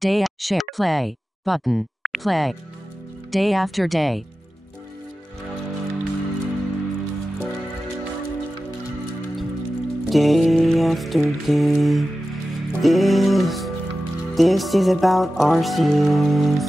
Day share play button play day after day day after day. This, this is about Arceus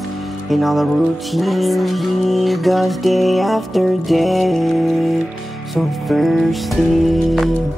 and all the routines he does day after day. So first thing,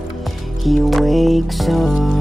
he wakes up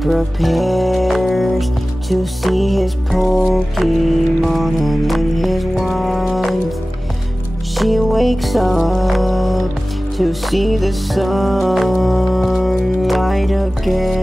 prepares to see his Pokemon and then his wife. She wakes up to see the sun light again.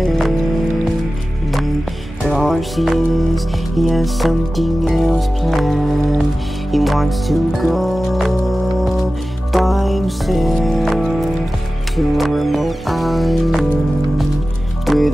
But Arceus, he has something else planned. He wants to go by himself to a remote island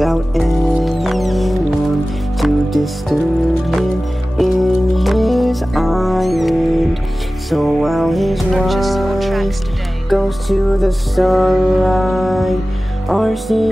without anyone to disturb him in his island. So while his Purchase wife tracks today. goes to the sunlight. Arceus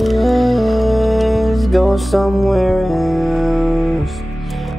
goes somewhere else.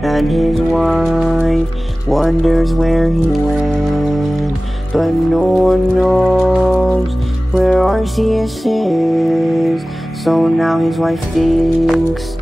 And his wife wonders where he went. But no one knows where Arceus is. So now his wife thinks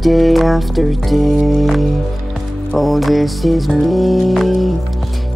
day after day. Oh, this is me,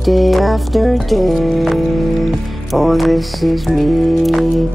day after day. Oh, this is me,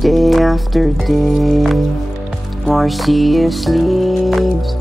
day after day. Arceus sleeps,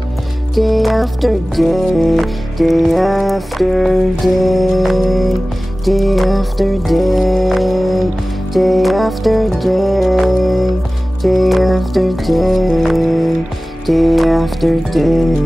day after day, day after day, day after day, day after day, day after day, day after day,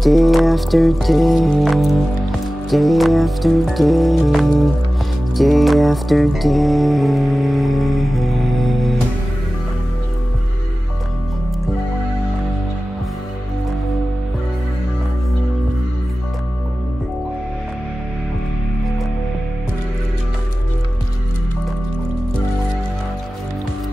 day after day, day after day, day after day.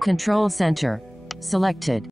Control center. Selected